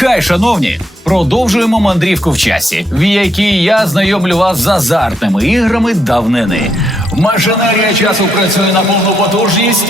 Хай, шановні, продовжуємо мандрівку в часі, в якій я знайомлю вас з азартними іграми давнини. Машинарія часу працює на повну потужність.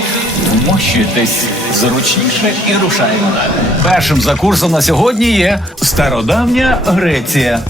Вмощуйтесь зручніше і рушаємо далі. Першим за курсом на сьогодні є стародавня Греція.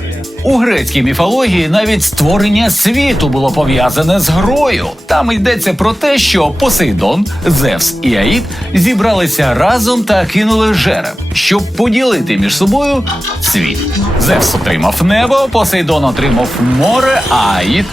У грецькій міфології навіть створення світу було пов'язане з грою. Там йдеться про те, що Посейдон, Зевс і Аїд зібралися разом та кинули жереб, щоб поділити між собою світ. Зевс отримав небо, Посейдон отримав море, а Аїд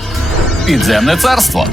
підземне царство.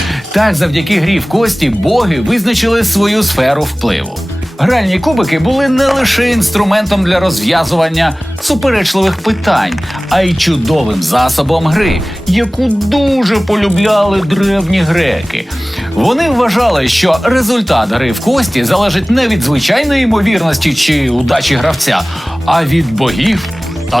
Так, завдяки грі в кості боги визначили свою сферу впливу. Гральні кубики були не лише інструментом для розв'язування суперечливих питань, а й чудовим засобом гри, яку дуже полюбляли древні греки. Вони вважали, що результат гри в кості залежить не від звичайної ймовірності чи удачі гравця, а від богів та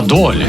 долі.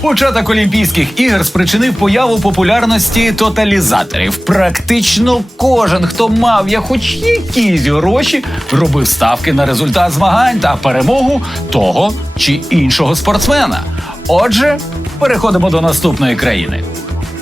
Початок Олімпійських ігор спричинив появу популярності тоталізаторів. Практично кожен, хто мав я хоч якісь гроші, робив ставки на результат змагань та перемогу того чи іншого спортсмена. Отже, переходимо до наступної країни.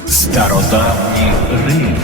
Стародавній Рим.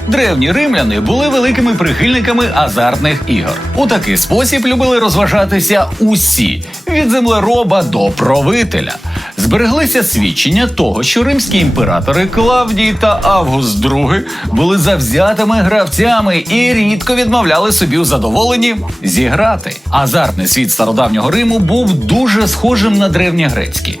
Древні римляни були великими прихильниками азартних ігор. У такий спосіб любили розважатися усі від землероба до правителя. Збереглися свідчення того, що римські імператори Клавдій та Август II були завзятими гравцями і рідко відмовляли собі у задоволенні зіграти. Азартний світ стародавнього Риму був дуже схожим на древньогрецький.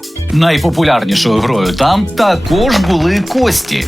Найпопулярнішою грою там також були кості.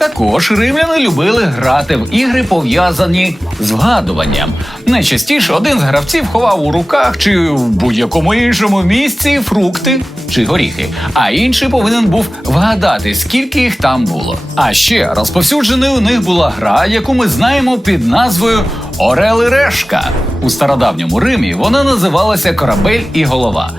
Також римляни любили грати в ігри, пов'язані з вгадуванням. Найчастіше один з гравців ховав у руках чи в будь-якому іншому місці фрукти чи горіхи, а інший повинен був вгадати, скільки їх там було. А ще розповсюдженою у них була гра, яку ми знаємо під назвою Орел і Решка. У стародавньому Римі вона називалася Корабель і голова.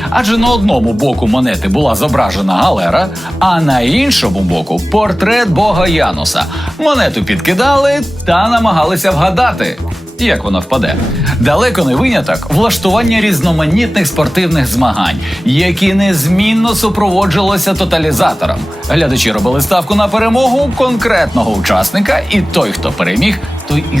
Адже на одному боку монети була зображена галера, а на іншому боку портрет бога Януса. Монету підкидали та намагалися вгадати. Як вона впаде? Далеко не виняток влаштування різноманітних спортивних змагань, які незмінно супроводжувалися тоталізатором. Глядачі робили ставку на перемогу конкретного учасника, і той, хто переміг, той і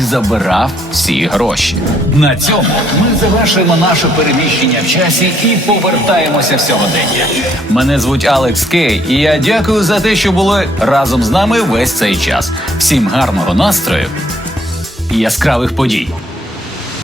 забирав всі гроші. На цьому ми завершуємо наше переміщення в часі і повертаємося в сьогодення. Мене звуть Алекс Кей, і я дякую за те, що були разом з нами весь цей час. Всім гарного настрою і яскравих подій.